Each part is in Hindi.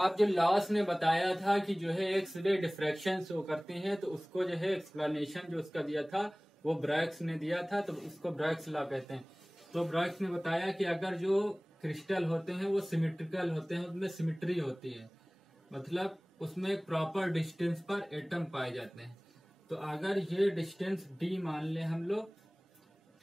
अब जो लास्ट ने बताया था कि जो है एक्स रे डिफ्रैक्शन शो करते हैं तो उसको जो है एक्सप्लेनेशन जो उसका दिया था, वो ब्रैक्स ने दिया था तो उसको ब्रैक्स ला कहते हैं। तो ब्रैक्स ने बताया कि अगर जो क्रिस्टल होते हैं, वो सिमेट्रिकल होते हैं उसमें सिमिट्री होती है। मतलब उसमें एक प्रॉपर डिस्टेंस पर एटम पाए जाते हैं। तो अगर ये डिस्टेंस डी मान ले हम लोग,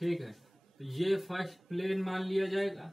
ठीक है तो ये फ़र्स्ट प्लेन मान लिया जाएगा,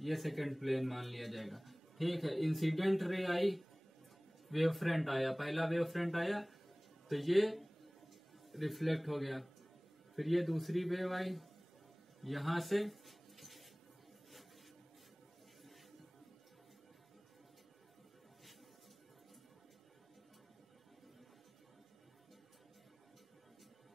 ये सेकंड प्लेन मान लिया जाएगा। ठीक है इंसिडेंट रे आई वेव फ्रंट आया, पहला वेव फ्रंट आया तो ये रिफ्लेक्ट हो गया। फिर ये दूसरी वेव आई, यहाँ से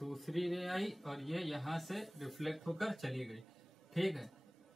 दूसरी रे आई और ये यहाँ से रिफ्लेक्ट होकर चली गई। ठीक है?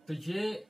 तो ये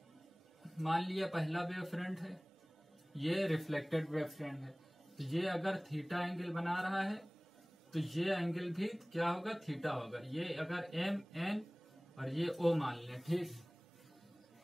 मान लिया पहला वेव फ्रंट है, ये रिफ्लेक्टेड वेव फ्रंट है। तो ये अगर थीटा एंगल बना रहा है तो ये एंगल भी क्या होगा? थीटा होगा। ये अगर एम एन और ये ओ मान लें, ठीक?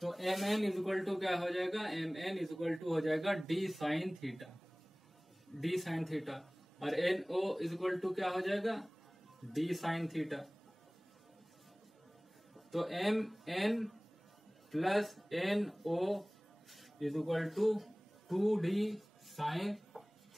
तो M N is equal to क्या हो जाएगा? M N is equal to हो जाएगा D sine theta D sine theta और N O is equal to क्या हो जाएगा? D sine theta. तो M, N plus N O is equal to two D sine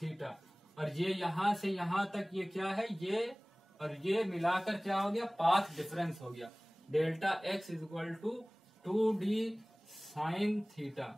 theta. और ये यहाँ से यहाँ तक ये क्या है? ये और ये मिलाकर क्या हो गया? पाथ डिफरेंस हो गया। Delta x is equal to two d sine theta.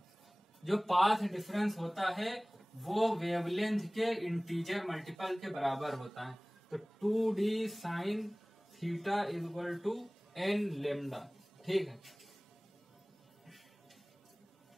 जो पाथ डिफरेंस होता है, वो वेवलेंथ के इंटीजर मल्टीपल के बराबर होता है। तो two d sine theta is equal to n lambda ठीक है?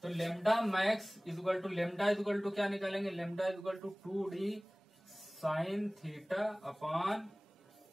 तो lambda max is equal to lambda is equal to क्या निकालेंगे? Lambda is equal to two d sine theta upon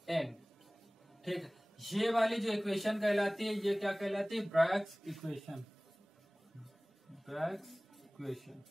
n ठीक है? ये वाली जो इक्वेशन कहलाती है, ये क्या कहलाती है? ब्रैक्स इक्वेशन ब्रैक्स इक्वेशन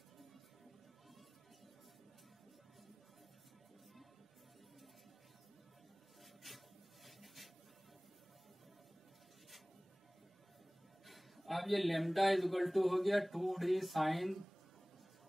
अब ये लेमडा इज़ इक्वल टू हो गया two d sine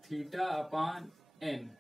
theta upon n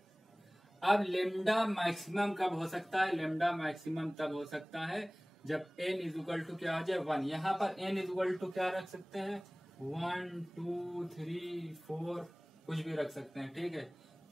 अब लेमडा मैक्सिमम कब हो सकता है? लेमडा मैक्सिमम तब हो सकता है जब एन इज़ इक्वल टू क्या आ जाए? वन यहाँ पर एन इज़ इक्वल टू क्या रख सकते हैं? वन टू थ्री फोर कुछ भी रख सकते हैं, ठीक है?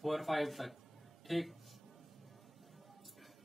फोर फाइव तक, ठीक?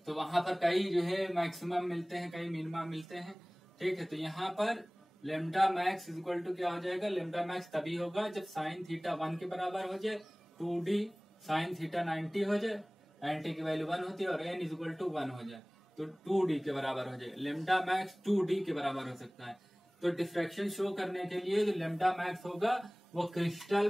तो वहाँ पर कई जो है मैक्सिमम मिलते हैं, कई मिनिमम मिलते हैं, ठीक है? तो यहाँ पर lambda max is equal to क्या हो जाएगा? लेमडा मैक्स तभी होगा जब साइन थीटा वन के बराबर हो जाए। Two d sine theta ninety हो जाए नाइनटी की वैल्यू वन होती है और n is equal to one हो जाए। तो टू डी के बराबर हो जाए। लेमडा मैक्स टू डी के बराबर हो सकता है। तो डिफ्रैक्शन शो करने के लिए जो लेमडा मैक्स होगा, वो क्रिस्टल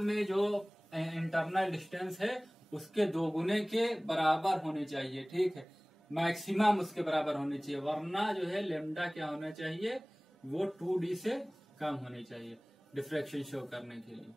में जो इंटरनल डिस्टेंस है, उसके दोगुने के बराबर होने चाहिए, ठीक है? मैक्सिमम उसके बराबर होने चाहिए। वरना जो है लेमडा क्या होना चाहिए? वो टू डी से कम होनी चाहिए डिफ्रेक्शन शो करने के लिए।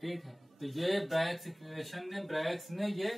ठीक है? तो ये ब्रैक्स इक्वेशन ने ब्रैक्स ने ये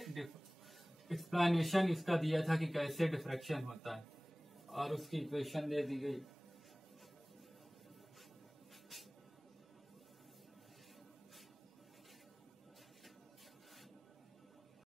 एक्सप्लेनेशन इसका दिया था कि कैसे डिफ्रेक्शन होता है। और उसकी इक्वेशन दे दी गई।